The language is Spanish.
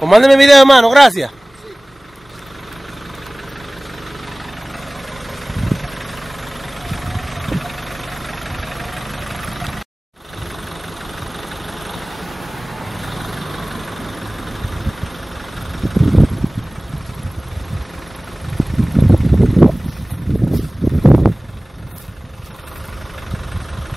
Pues mándeme video, hermano. Gracias.